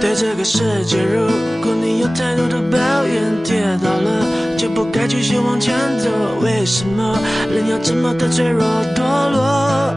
对这个世界，如果你有太多的抱怨，跌倒了就不该继续往前走。为什么人要这么的脆弱堕落？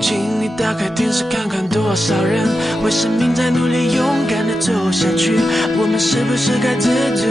请你打开电视看看，多少人为生命在努力，勇敢的走下去。我们是不是该知足，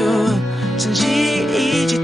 珍惜一切，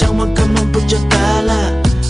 想，我根本不就得了？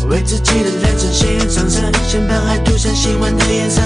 为自己的人生写上色，先把爱涂上喜欢的颜色。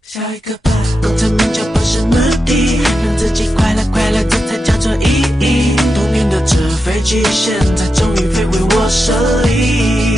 下一个吧，功成名就不是目的，让自己快乐快乐，这才叫做意义。童年的纸飞机，现在终于飞回我手里。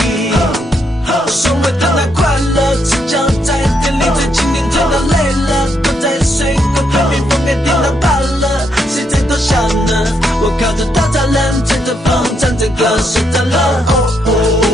所谓的那快乐，赤脚在店里最经典，推到累了，躲在水沟旁边，风给电到怕了，谁在偷笑呢？我靠着稻草人着风，唱着歌，说着 love。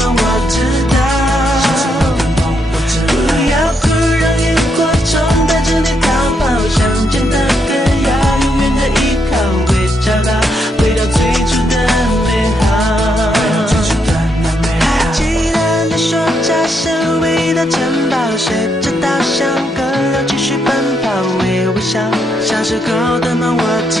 城堡随着稻香河流继续奔跑。微微笑小时候的梦我知